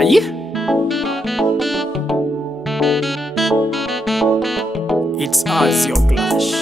Aye. It's us, your clash.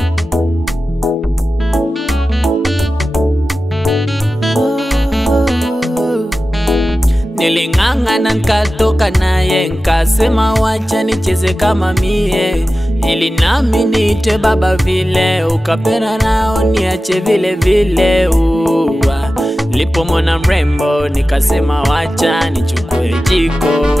Niling'ang'ana nkatoka naye nkasema wacha nicheze kama mie ili nami niite baba vile ukapenda nao niache vile vile. Uwa lipomona mrembo nikasema wacha nichukue jiko.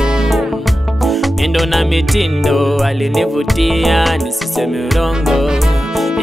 Miendo na mitindo alinivutia nisiseme urongo.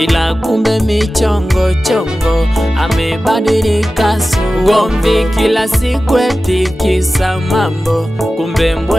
Ila kumbe michongo chongo amebadilika sugomvi kila siku etikisa mambo. Kumbe yako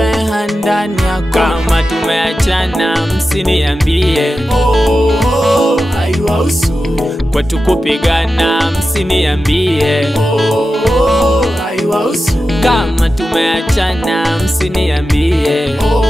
kama tumeachana msiniambie. Oh, oh, haiwahusu kwetu kupigana msiniambie. Oh, oh, haiwahusu kama tumeachana msiniambie. Oh,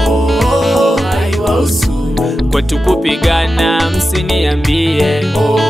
oh, haiwahusu kwetu kupigana msiniambie. Oh,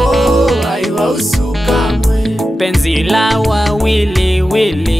oh, haiwahusu kamwe. Penzi la wawili wili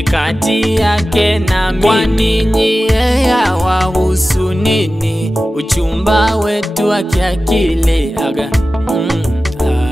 ni kati yake na mimi. Kwa nini yeye wahusu nini? Uchumba wetu wa kiakili. Aga. Mm,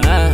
ah.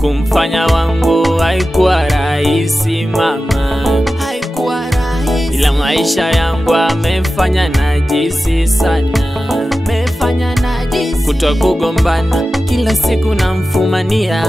kumfanya wangu haikuwa rahisi mama. Haikuwa rahisi. Ila maisha yangu amefanya najisi sana. Amefanya najisi. Kugombana kila siku namfumania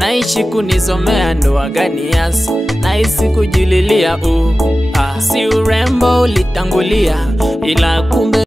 naishi kunizomea ndoa gani yasi naisi kujililia u ah, si urembo ulitangulia ila kumbe